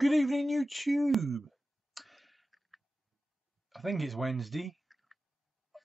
Good evening, YouTube. I think it's Wednesday.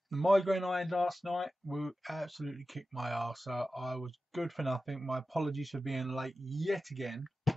The migraine I had last night will absolutely kick my ass. So I was good for nothing. My apologies for being late yet again. I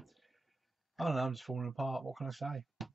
don't know, I'm just falling apart. What can I say?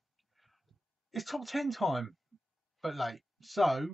It's top 10 time, but late. So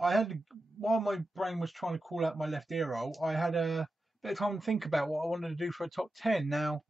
I had, while my brain was trying to call out my left ear I had a bit of time to think about what I wanted to do for a top 10. Now,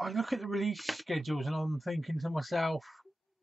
I look at the release schedules and I'm thinking to myself,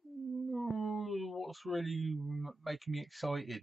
mm, what's really making me excited?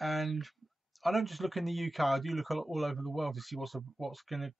And I don't just look in the UK. I do look all over the world to see what's what's going to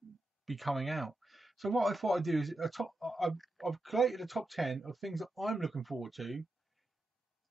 be coming out. So what I thought I'd do is a top. I've, I've created a top ten of things that I'm looking forward to,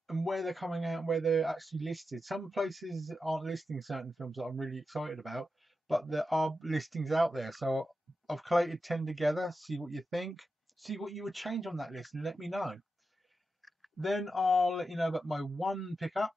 and where they're coming out, and where they're actually listed. Some places aren't listing certain films that I'm really excited about, but there are listings out there. So I've collated 10 together, see what you think, see what you would change on that list and let me know. Then I'll let you know about my one pickup.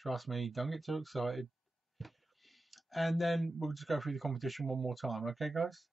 Trust me, don't get too excited. And then we'll just go through the competition one more time, okay guys?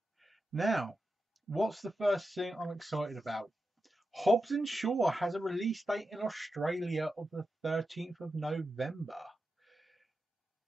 Now, what's the first thing I'm excited about? Hobbs and Shaw has a release date in Australia of the 13th of November.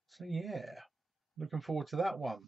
So yeah, Looking forward to that one.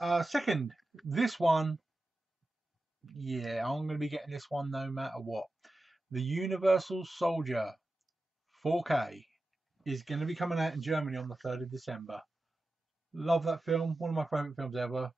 Uh, second, this one, yeah, I'm going to be getting this one no matter what. The Universal Soldier 4K is going to be coming out in Germany on the 3rd of December. Love that film, one of my favourite films ever.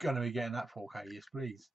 Going to be getting that 4K, yes please.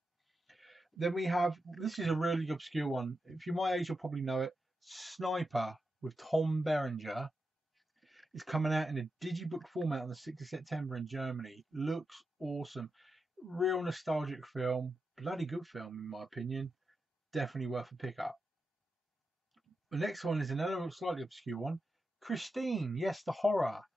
Then we have, this is a really obscure one. If you're my age, you'll probably know it. Sniper with Tom Berenger it's coming out in a digibook format on the 6th of September in Germany. Looks awesome. Real nostalgic film. Bloody good film, in my opinion. Definitely worth a pickup. The next one is another slightly obscure one. Christine, yes, the horror,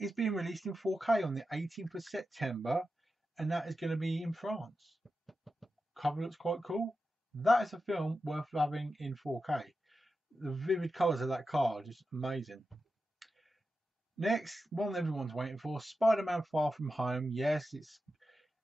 is being released in 4K on the 18th of September, and that is going to be in France. Cover looks quite cool. That is a film worth loving in 4K. The vivid colours of that card just amazing. Next, one everyone's waiting for, Spider-Man Far From Home. Yes, it's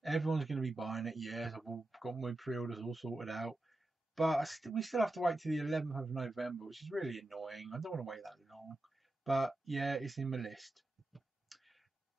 everyone's going to be buying it. Yes, I've got my pre-orders all sorted out. But st we still have to wait to the 11th of November, which is really annoying. I don't want to wait that long. But yeah, it's in my list.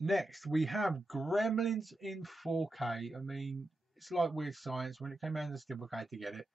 Next, we have Gremlins in 4K. I mean, it's like weird science. When it came out in the Steelbook, to get it.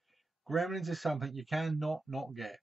Gremlins is something you cannot not get.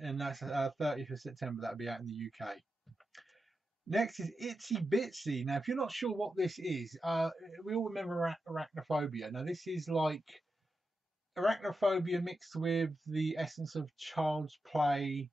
And that's uh, 30th of September. That'll be out in the UK. Next is Itsy Bitsy. Now, if you're not sure what this is, uh, we all remember arachnophobia. Now, this is like arachnophobia mixed with the essence of child's play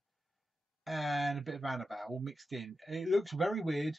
and a bit of Annabelle all mixed in. It looks very weird,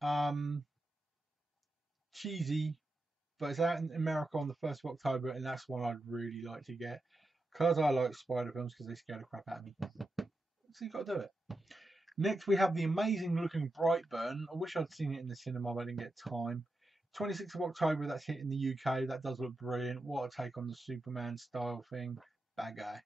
um, cheesy, but it's out in America on the 1st of October, and that's one I'd really like to get because I like spider films because they scare the crap out of me. So you've got to do it. Next, we have the amazing looking Brightburn. I wish I'd seen it in the cinema, but I didn't get time. 26th of October, that's hit in the UK. That does look brilliant. What a take on the Superman style thing. Bad guy.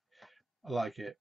I like it.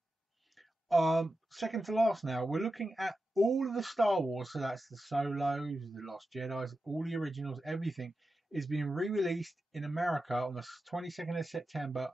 Um, second to last now, we're looking at all of the Star Wars. So that's the Solos, the Last Jedi's, all the originals, everything is being re-released in America on the 22nd of September.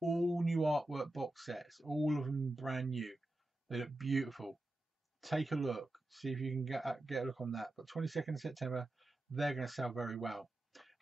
All new artwork box sets, all of them brand new. They look beautiful take a look, see if you can get get a look on that. But 22nd September, they're going to sell very well.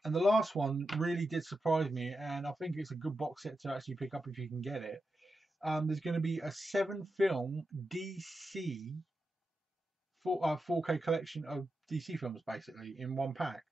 And the last one really did surprise me, and I think it's a good box set to actually pick up if you can get it. Um, there's going to be a seven film DC 4, uh, 4K collection of DC films basically in one pack.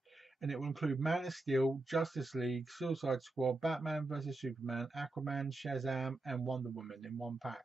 And it will include Man of Steel, Justice League, Suicide Squad, Batman vs Superman, Aquaman, Shazam, and Wonder Woman in one pack.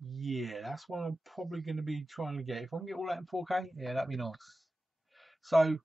Yeah, that's what I'm probably going to be trying to get. If I can get all that in 4K, yeah, that'd be nice. So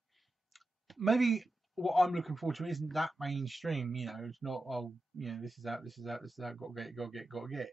maybe what I'm looking forward to isn't that mainstream. You know, it's not oh, you know, this is out, this is out, this is out. Got to get, got to get, got to get.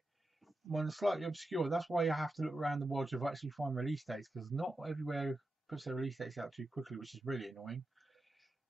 When it's slightly obscure, that's why you have to look around the world to actually find release dates because not everywhere puts their release dates out too quickly, which is really annoying.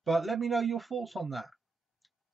But let me know your thoughts on that.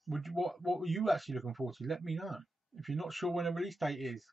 Would you, what what were you actually looking forward to? Let me know. If you're not sure when a release date is,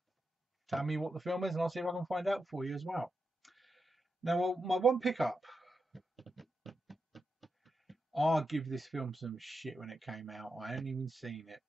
Tell me what the film is and I'll see if I can find out for you as well. Now, well, my one pickup I'll give this film some shit when it came out. I hadn't even seen it.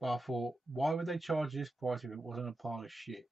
But I thought, why would they charge this price if it wasn't a pile of shit?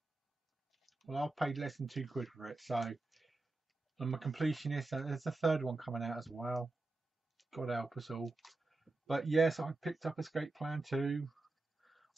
Well, I've paid less than two quid for it, so I'm a completionist, and there's a third one coming out as well. God help us all. But yes, I picked up Escape Plan 2.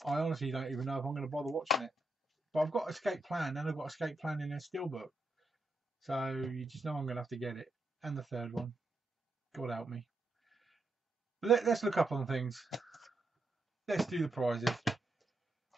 I honestly don't even know if I'm going to bother watching it. But I've got Escape Plan, and I've got Escape Plan in a steelbook. So you just know I'm going to have to get it. And the third one. God help me. Let, us look up on things. Let's do the prizes.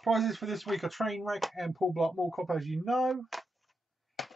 Prizes for this week are Trainwreck and Paul Blart Mall Cop, as you know.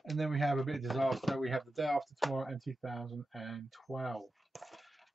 And then we have a bit of disaster. We have the day after tomorrow and 2012.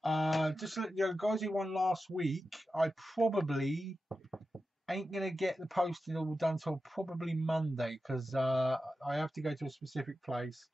Uh, just you know, guys who won last week, I probably ain't gonna get the posting all done till probably Monday because uh, I have to go to a specific place,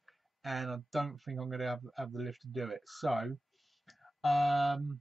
and I don't think I'm gonna have, have the lift to do it. So, um,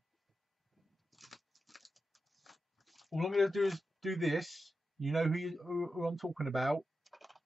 all I'm gonna do is do this. You know who, you, who, I'm talking about.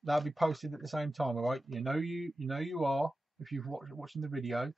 That'll be posted at the same time. All right. You know you you know you are if you've watched watching the video.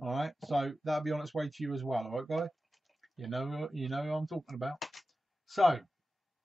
All right. So that'll be on its way to you as well. All right, guys. You know you know who I'm talking about. So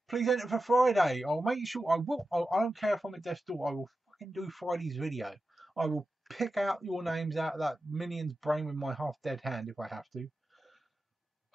please enter for Friday. I'll make sure I will. I don't care if I'm at death's door. I will fucking do Friday's video. I will pick out your names out of that minion's brain with my half dead hand if I have to.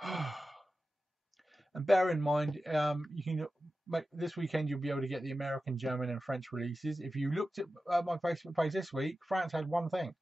And bear in mind, um, you can make, this weekend you'll be able to get the American, German, and French releases. If you looked at uh, my Facebook page this week, France had one thing.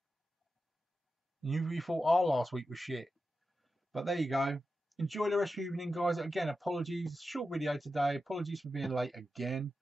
You thought our last week was shit, but there you go. Enjoy the rest of your evening, guys. Again, apologies, short video today. Apologies for being late again.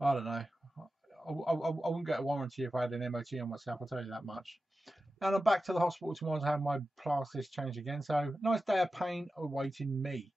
I don't know. I, I, I wouldn't get a warranty if I had an MOT on myself. I'll tell you that much. And I'm back to the hospital tomorrow to have my plasters changed again. So nice day of pain awaiting me.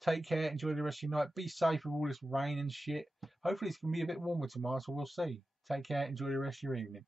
Take care. Enjoy the rest of your night. Be safe with all this rain and shit. Hopefully it's going to be a bit warmer tomorrow, so we'll see. Take care. Enjoy the rest of your evening.